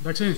Εντάξει.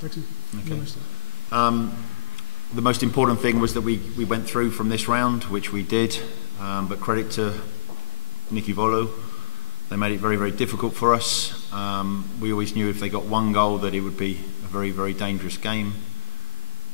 Okay. Um, the most important thing was that we, we went through from this round, which we did. Um, but credit to Nicky Volo. They made it very, very difficult for us. Um, we always knew if they got one goal that it would be a very, very dangerous game.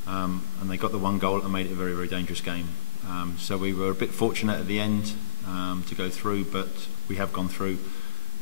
Um, and they got the one goal and made it a very, very dangerous game. Um, so we were a bit fortunate at the end Um, to go through, but we have gone through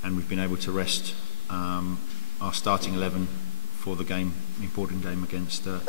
and we've been able to rest um, our starting 11 for the game, important game against uh,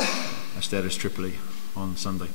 Asteras Tripoli on Sunday.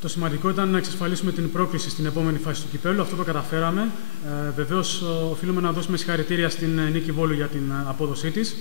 Το σημαντικό ήταν να εξασφαλίσουμε την πρόκληση στην επόμενη φάση του κυπέλου. Αυτό το καταφέραμε. Ε, Βεβαίως, οφείλουμε να δώσουμε συγχαρητήρια στην Νίκη Βόλου για την απόδοσή της.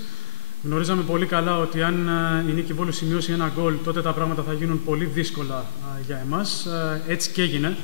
Γνωρίζαμε πολύ καλά ότι αν η Νίκη Βόλου σημειώσει ένα γκολ, τότε τα πράγματα θα γίνουν πολύ δύσκολα για εμάς. Έτσι και έγινε.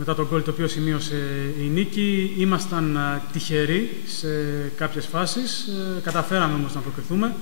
Μετά το γκολ το οποίο σημείωσε η Νίκη, ήμασταν τυχεροί σε κάποιες φάσεις. Καταφέραμε όμως να προκριθούμε.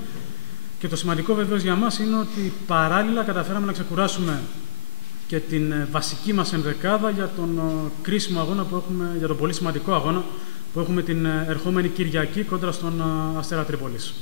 Και το σημαντικό βεβαίως για μας είναι ότι παράλληλα καταφέραμε να ξεκουράσουμε και την βασική μας ενδεκάδα για τον κρίσιμο αγώνα που έχουμε, για τον πολύ σημαντικό αγώνα που έχουμε την ερχόμενη Κυριακή κόντρα στον Αστέρα Τρίπολης.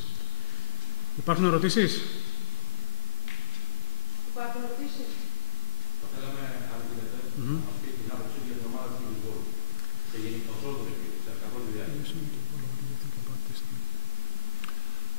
Υπάρχουν ερωτήσεις; Υπάρχουν ερωτήσεις;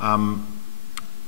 Um,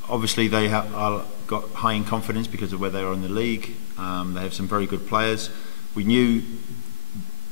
obviously, they have are, got high in confidence because of where they are in the league. Um, they have some very good players. We knew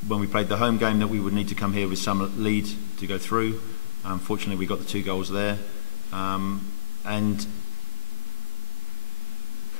when we played the home game that we would need to come here with some lead to go through. Unfortunately, we got the two goals there. Um, and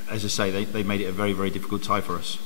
as I say, they, they made it a very, very difficult tie for us.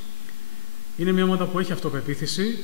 Είναι μια ομάδα που έχει αυτοπεποίθηση,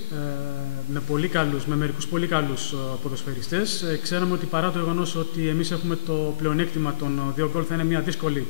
Με, πολύ καλούς, με μερικούς πολύ καλούς ποδοσφαιριστές. Ξέραμε ότι παρά το γεγονός ότι εμείς έχουμε το πλεονέκτημα των δύο γκολ θα είναι μια δύσκολη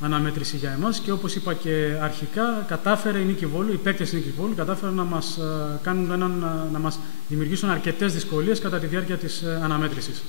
αναμέτρηση για εμάς και όπως είπα και αρχικά κατάφερε η Νίκη Βόλου, οι παίκτες της Νίκης Βόλου κατάφεραν να μας, κάνουν έναν, να μας δημιουργήσουν αρκετές δυσκολίες κατά τη διάρκεια της αναμέτρησης.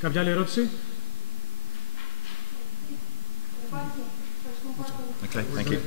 Κάποια άλλη ερώτηση; Okay, thank you.